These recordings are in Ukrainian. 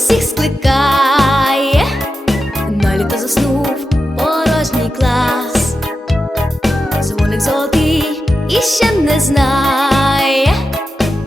усіх скликає, на літо заснув порожній клас, дзвоник золотий і ще не знає,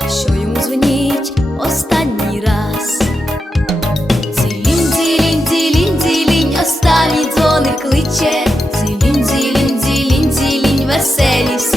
що йому дзвоніть останній раз. Цілінь, цілінь, цілінь, цілінь, останній дзвоник кличе, цілінь, цілінь, цілінь, цілінь, веселість.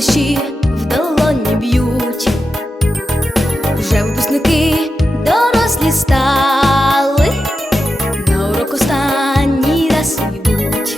Дощі в долоні б'ють. Вже випускники дорослі стали, на урок останній раз йдуть.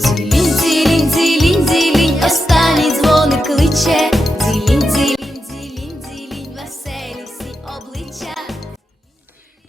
Цілінь, цілінь, цілінь, цілінь, останній дзвоник кличе. Цілінь, цілінь, цілінь, цілінь, веселі всі обличчя.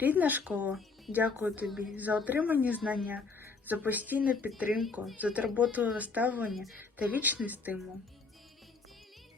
Рідна школа, дякую тобі за отримані знання, за постійну підтримку, за турботливе ставлення та вічний стимул.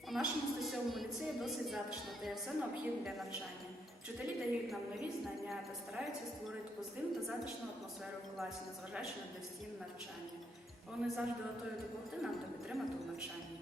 У нашому 107 ліцеї досить затишно та є все необхідне для навчання. Вчителі дають нам нові знання та стараються створити позитивну та затишну атмосферу в класі, незважаючи на постійне навчання. Вони завжди готові допомогти нам та підтримати у навчанні.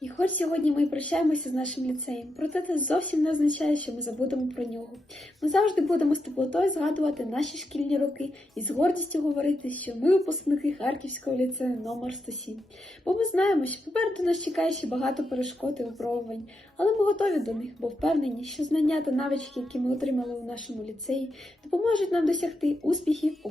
І хоч сьогодні ми прощаємося з нашим ліцеєм, проте це зовсім не означає, що ми забудемо про нього. Ми завжди будемо з теплотою згадувати наші шкільні роки і з гордістю говорити, що ми випускники Харківського ліцею номер 107. Бо ми знаємо, що попереду нас чекає ще багато перешкод і випробувань, але ми готові до них, бо впевнені, що знання та навички, які ми отримали у нашому ліцеї, допоможуть нам досягти успіхів у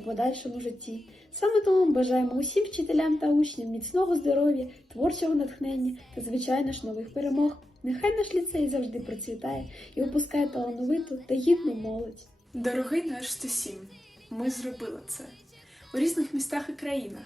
подальшому житті. Саме тому ми бажаємо усім вчителям та учням міцного здоров'я, творчого натхнення та, звичайно ж, нових перемог. Нехай наш ліцей завжди процвітає і випускає талановиту та гідну молодь. Дорогий наш 107, ми зробили це у різних містах і країнах,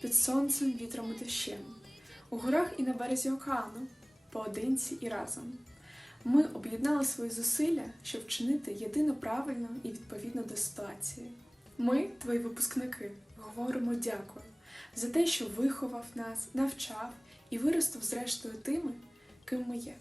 під сонцем, вітром і дощем, у горах і на березі океану, поодинці і разом. Ми об'єднали свої зусилля, щоб вчинити єдино правильно і відповідно до ситуації. Ми, твої випускники, говоримо дякую за те, що виховав нас, навчав і виростив зрештою тими, ким ми є.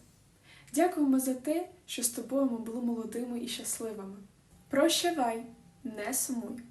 Дякуємо за те, що з тобою ми були молодими і щасливими. Прощавай, не сумуй.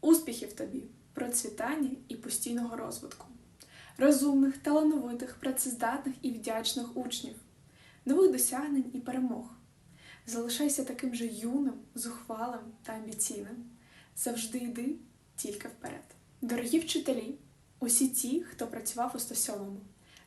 Успіхів тобі, процвітання і постійного розвитку, розумних, талановитих, працездатних і вдячних учнів, нових досягнень і перемог. Залишайся таким же юним, зухвалим та амбіційним. Завжди йди тільки вперед. Дорогі вчителі, усі ті, хто працював у 107-му,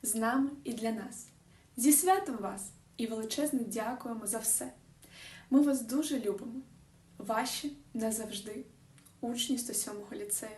з нами і для нас. Зі святом вас і величезне дякуємо за все. Ми вас дуже любимо. Ваші назавжди, учні 107-го ліцею.